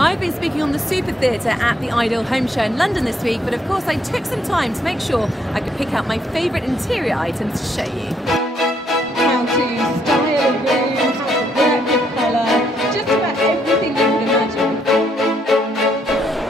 I've been speaking on the Super Theatre at the Ideal Home Show in London this week, but of course I took some time to make sure I could pick out my favourite interior items to show you. How to style a room, how to work with colour, just about everything you can imagine.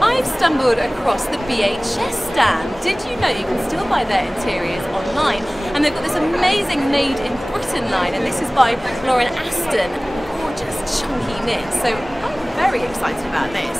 I've stumbled across the BHS stand. Did you know you can still buy their interiors online? And they've got this amazing Made in Britain line, and this is by Lauren Aston. Gorgeous, chunky knit. So I'm very excited about this.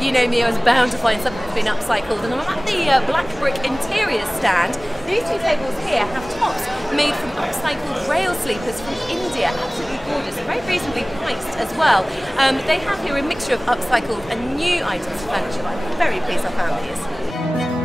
You know me, I was bound to find something that's been upcycled, and I'm at the uh, Black Brick Interiors stand. These two tables here have tops made from upcycled rail sleepers from India. Absolutely gorgeous, very reasonably priced as well. Um, they have here a mixture of upcycled and new items of furniture. I'm very pleased I found these.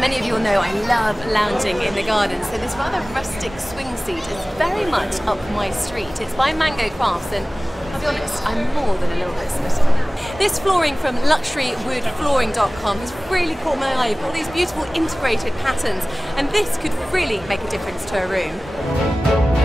Many of you will know, I love lounging in the garden, so this rather rustic swing seat is very much up my street. It's by Mango Crafts, and I'll be honest, I'm more than a little bit smitten. This flooring from luxurywoodflooring.com has really caught my eye. All these beautiful integrated patterns, and this could really make a difference to a room.